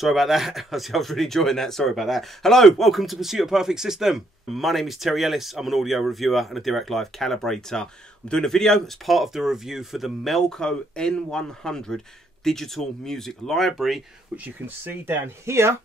Sorry about that. I was really enjoying that. Sorry about that. Hello, welcome to Pursuit of Perfect System. My name is Terry Ellis. I'm an audio reviewer and a Dirac Live calibrator. I'm doing a video as part of the review for the Melco N100 digital music library, which you can see down here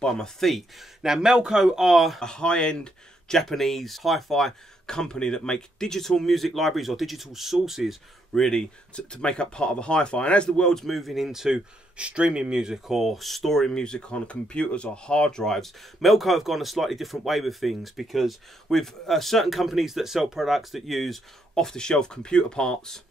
by my feet. Now, Melco are a high-end Japanese hi-fi company that make digital music libraries or digital sources really to, to make up part of a hi-fi. And as the world's moving into streaming music or storing music on computers or hard drives, Melco have gone a slightly different way with things because with uh, certain companies that sell products that use off-the-shelf computer parts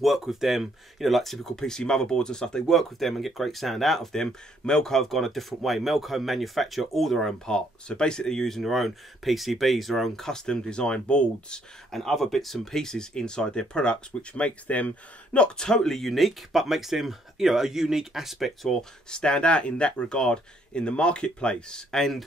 work with them, you know, like typical PC motherboards and stuff. They work with them and get great sound out of them. Melco have gone a different way. Melco manufacture all their own parts. So basically using their own PCBs, their own custom design boards and other bits and pieces inside their products, which makes them not totally unique, but makes them, you know, a unique aspect or stand out in that regard in the marketplace. And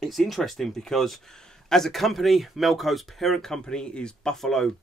it's interesting because as a company, Melco's parent company is Buffalo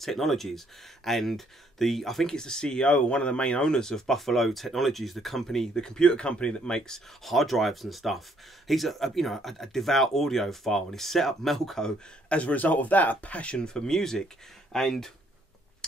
Technologies, and the I think it's the CEO or one of the main owners of Buffalo Technologies, the company, the computer company that makes hard drives and stuff. He's a, a you know a, a, devout audiophile, and he set up Melco as a result of that, a passion for music, and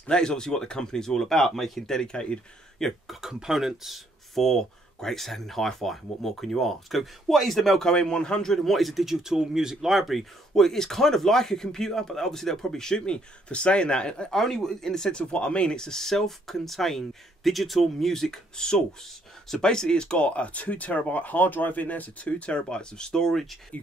that is obviously what the company is all about, making dedicated you know components for great sounding hi-fi. What more can you ask? What is the Melco N100 and what is a digital music library? Well, it's kind of like a computer, but obviously they'll probably shoot me for saying that. Only in the sense of what I mean. It's a self-contained digital music source. So basically it's got a two terabyte hard drive in there, so two terabytes of storage. You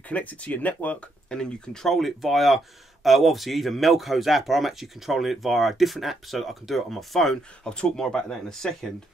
connect it to your network and then you control it via uh, well, obviously, even Melco's app, or I'm actually controlling it via a different app so I can do it on my phone. I'll talk more about that in a second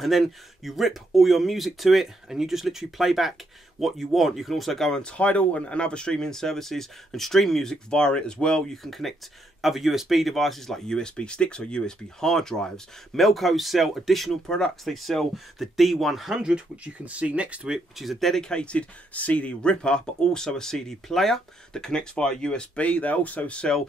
and then you rip all your music to it and you just literally play back what you want. You can also go on tidal and, and, other streaming services and stream music via it as well. You can connect other usb devices like usb sticks or usb hard drives. Melco sell additional products. They sell the d100 which you can see next to it which is a dedicated cd ripper but also a cd player that connects via usb they also sell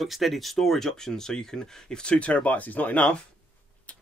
extended storage options. So you can if two terabytes is not enough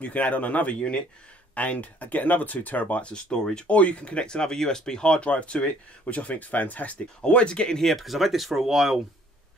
you can add on another unit and get another two terabytes of storage or you can connect another USB hard drive to it which I think is fantastic. I wanted to get in here because I've had this for a while.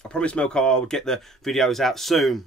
I promised Melco I would get the videos out soon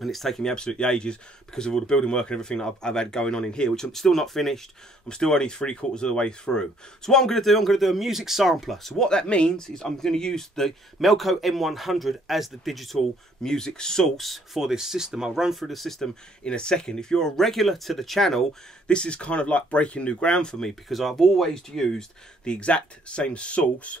and it's taken me absolutely ages because of all the building work and everything that I've, I've, had going on in here, which I'm still not finished. I'm still only three quarters of the way through. So what I'm going to do, I'm going to do a music sampler. So what that means is I'm going to use the Melco N100 as the digital music source for this system. I'll run through the system in a second. If you're a regular to the channel, this is kind of like breaking new ground for me because I've always used the exact same source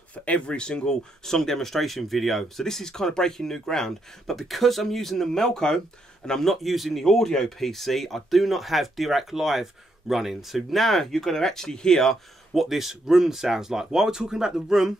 for every single song demonstration video. So this is kind of breaking new ground. But because I'm using the Melco, and I'm not using the audio PC, I do not have Dirac Live running. So now you're going to actually hear what this room sounds like. While we're talking about the room,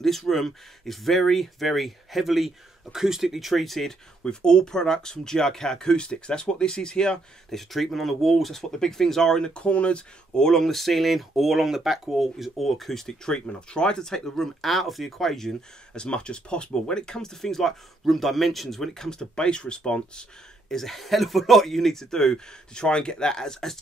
this room is very, very heavily acoustically treated with all products from GIK Acoustics. That's what this is here. There's a treatment on the walls. That's what the big things are in the corners, all along the ceiling, all along the back wall is all acoustic treatment. I've tried to take the room out of the equation as much as possible. When it comes to things like room dimensions, when it comes to bass response, is a hell of a lot you need to do to try and get that as, as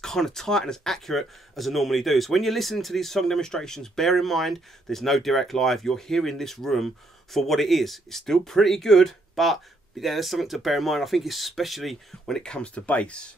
kind of tight and as accurate as I normally do. So when you're listening to these song demonstrations, bear in mind there's no Dirac Live. You're hearing this room for what it is. It's still pretty good, but yeah, there's something to bear in mind, I think, especially when it comes to bass.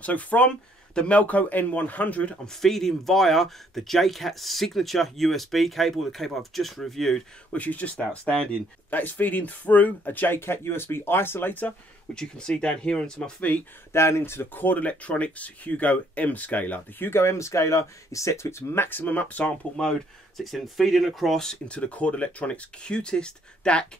So from the Melco N100, I'm feeding via the JCAT signature USB cable, the cable I've just reviewed, which is just outstanding. That is feeding through a JCAT USB isolator, which you can see down here into my feet, down into the Chord Electronics Hugo M scaler. The Hugo M scaler is set to its maximum upsample mode, so it's then feeding across into the Chord Electronics Qutest DAC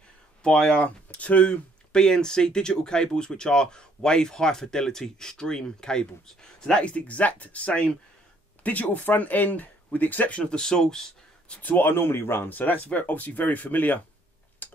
via two BNC digital cables, which are wave high fidelity stream cables. So that is the exact same digital front end, with the exception of the source, to what I normally run. So that's very, obviously very familiar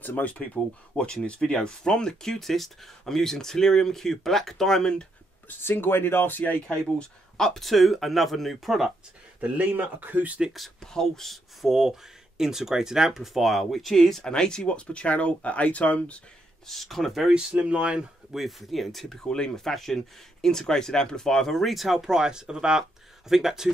to most people watching this video. From the Qutest, I'm using Tellurium Q Black Diamond single-ended RCA cables up to another new product, the Leema Acoustics Pulse 4 integrated amplifier, which is an 80 watts per channel at 8 ohms. It's kind of very slimline with you know typical Leema fashion integrated amplifier of a retail price of about I think about two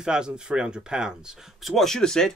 thousand three hundred pounds. So what I should have said,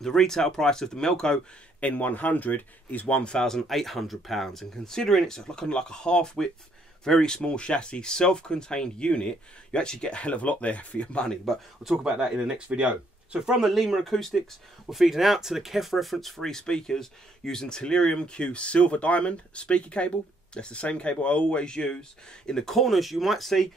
the retail price of the Melco N100 is one thousand eight hundred pounds, and considering it's like on like a half width very small chassis, self-contained unit, you actually get a hell of a lot there for your money. But I'll talk about that in the next video. So from the Leema Acoustics, we're feeding out to the KEF reference free speakers using Tellurium Q Silver Diamond speaker cable. That's the same cable I always use. In the corners, you might see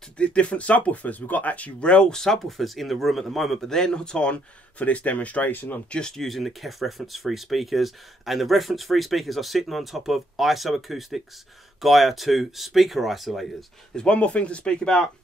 different subwoofers. We've got actually REL subwoofers in the room at the moment, but they're not on for this demonstration. I'm just using the KEF reference free speakers, and the reference free speakers are sitting on top of ISO Acoustics Gaia 2 speaker isolators. There's one more thing to speak about.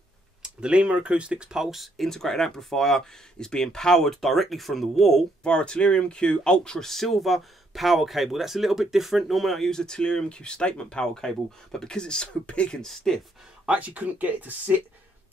The Leema Acoustics Pulse integrated amplifier is being powered directly from the wall via a Tellurium Q Ultra Silver power cable. That's a little bit different. Normally I use a Tellurium Q statement power cable, but because it's so big and stiff, I actually couldn't get it to sit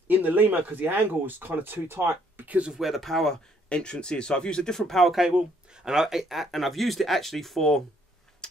in the Leema because the angle was kind of too tight because of where the power entrance is. So I've used a different power cable, and I and I've used it actually for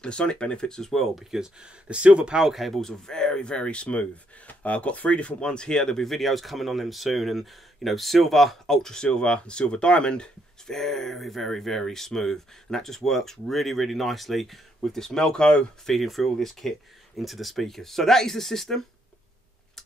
the sonic benefits as well because the silver power cables are very very smooth. Uh, i've got three different ones here. There'll be videos coming on them soon and you know silver ultra silver and silver diamond it's very very very smooth and that just works really really nicely with this melco feeding through all this kit into the speakers. So that is the system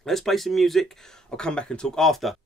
let's play some music. I'll come back and talk after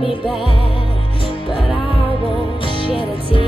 be bad, but I won't shed a tear.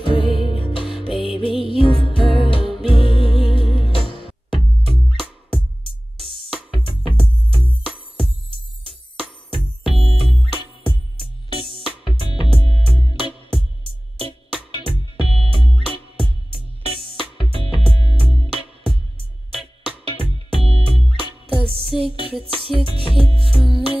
Secrets you keep from me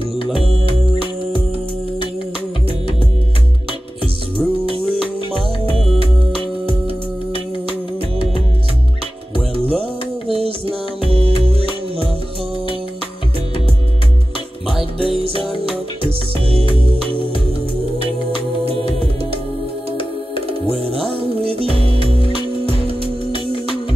so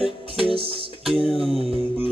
small, kiss there you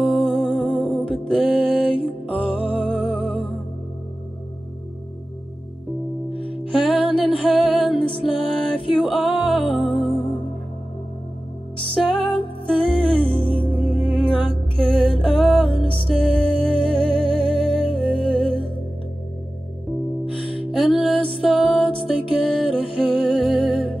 Endless thoughts, they get ahead.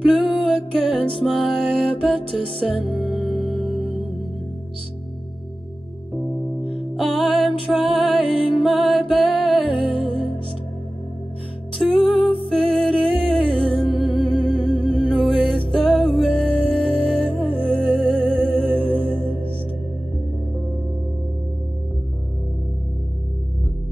Blue against my better sense.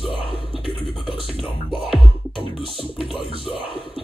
supervisor, gotta get the taxi number. I'm the supervisor,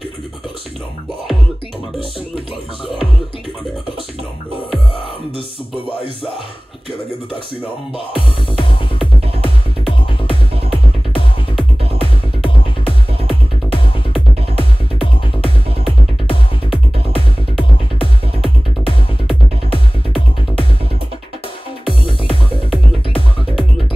Can I get the taxi number. I'm the supervisor, Can I get the taxi number. I'm the supervisor, Can I get the taxi number.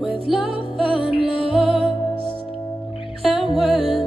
With love and lust, and when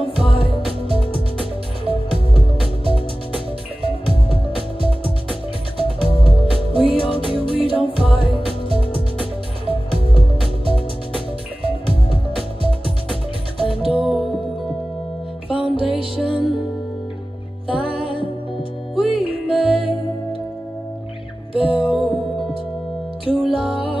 built to last,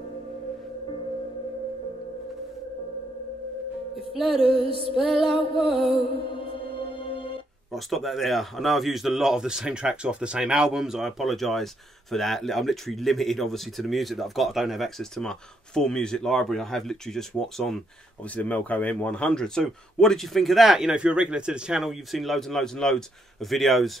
Right, stop that there. I know I've used a lot of the same tracks off the same albums. I apologise for that. I'm literally limited, obviously, to the music that I've got. I don't have access to my full music library. I have literally just what's on, obviously, the Melco N100. So, what did you think of that? You know, if you're a regular to the channel, you've seen loads and loads and loads of videos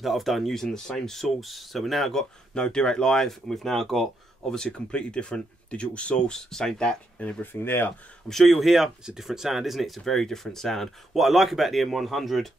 that I've done using the same source. So we've now got no Dirac Live, and we've now got obviously a completely different digital source, same DAC and everything there. I'm sure you'll hear it's a different sound, isn't it? It's a very different sound. What I like about the N100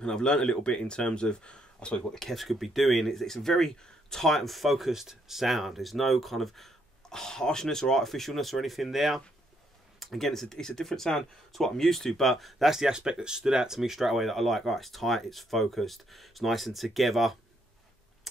and I've learned a little bit in terms of, I suppose, what the KEFs could be doing. It's, it's a very tight and focused sound. There's no kind of harshness or artificialness or anything there. Again, it's a, it's a different sound to what I'm used to, but that's the aspect that stood out to me straight away that I like. Right, it's tight, it's focused, it's nice and together.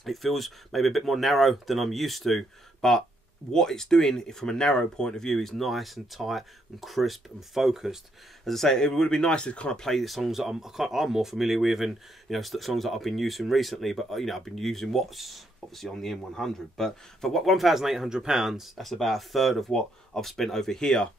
It feels maybe a bit more narrow than I'm used to, but what it's doing from a narrow point of view is nice and tight and crisp and focused. As I say, it would be nice to kind of play the songs that I'm, I'm more familiar with and you know songs that I've been using recently. But you know I've been using what's obviously on the N100. But for what one thousand eight hundred pounds, that's about a third of what I've spent over here.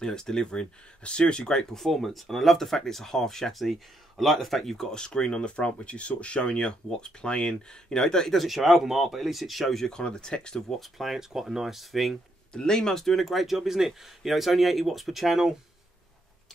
You know, it's delivering a seriously great performance, and I love the fact it's a half chassis. I like the fact you've got a screen on the front which is sort of showing you what's playing. You know, it, doesn't show album art, but at least it shows you kind of the text of what's playing. It's quite a nice thing. The Leema's doing a great job, isn't it? You know, it's only 80 watts per channel.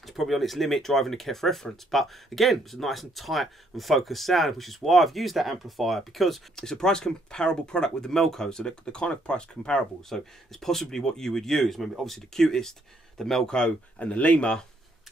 It's probably on its limit driving the Kef reference, but again, it's a nice and tight and focused sound, which is why I've used that amplifier because it's a price comparable product with the Melco, so they're kind of price comparable. So it's possibly what you would use. Remember, obviously, the Qutest, the Melco, and the Leema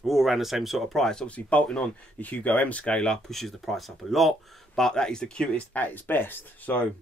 are all around the same sort of price. Obviously, bolting on the Hugo M scaler pushes the price up a lot, but that is the Qutest at its best. So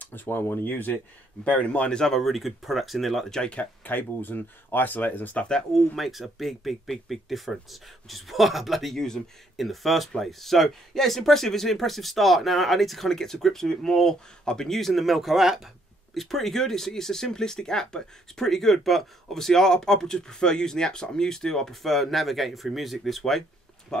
that's why I want to use it. And bearing in mind, there's other really good products in there like the JCAT cables and isolators and stuff. That all makes a big, big, big, big difference, which is why I bloody use them in the first place. So yeah, it's impressive. It's an impressive start. Now I need to kind of get to grips with it more. I've been using the Melco app. It's pretty good. It's, it's a simplistic app, but it's pretty good. But obviously, I, I just prefer using the apps that I'm used to. I prefer navigating through music this way. But I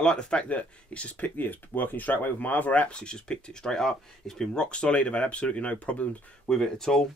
like the fact that it's just picked, yeah, it's working straight away with my other apps. It's just picked it straight up. It's been rock solid. I've had absolutely no problems with it at all.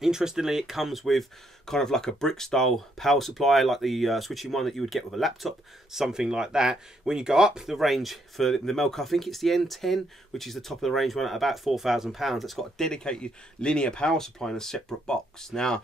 Interestingly, it comes with kind of like a brick style power supply, like the uh, switching one that you would get with a laptop, something like that. When you go up the range for the Melco, I think it's the N10, which is the top of the range one at about £4,000. It's got a dedicated linear power supply in a separate box. Now,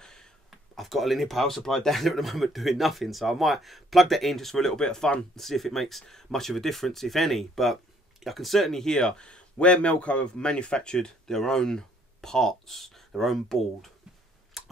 I've got a linear power supply down there at the moment doing nothing, so I might plug that in just for a little bit of fun and see if it makes much of a difference, if any. But I can certainly hear where Melco have manufactured their own parts, their own board.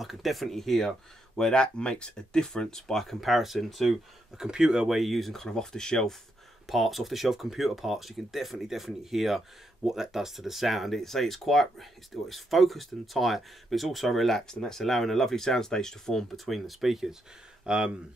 I can definitely hear where that makes a difference by comparison to a computer where you're using kind of off the shelf parts, off the shelf computer parts. You can definitely, definitely hear what that does to the sound. It say it's quite, it's, it's focused and tight, but it's also relaxed, and that's allowing a lovely soundstage to form between the speakers. Um,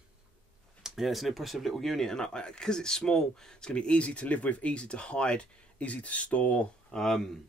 yeah, it's an impressive little unit, and because it's small, it's going to be easy to live with, easy to hide, easy to store. Um,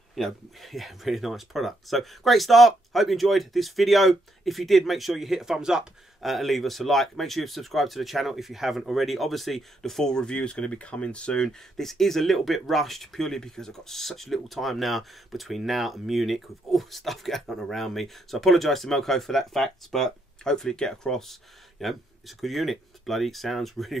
you know, yeah, really nice product. So great start. Hope you enjoyed this video. If you did, make sure you hit a thumbs up uh, and leave us a like. Make sure you subscribe to the channel if you haven't already. Obviously, the full review is going to be coming soon. This is a little bit rushed purely because I've got such little time now between now and Munich with all the stuff going on around me. So I apologise to Melco for that fact, but hopefully get across. You know, it's a good unit. Bloody sounds really,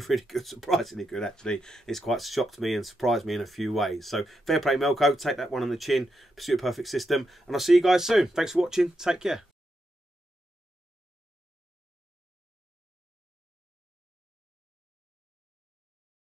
really good. Surprisingly good, actually. It's quite shocked me and surprised me in a few ways. So fair play, Melco. Take that one on the chin. Pursue a perfect system. And I'll see you guys soon. Thanks for watching. Take care.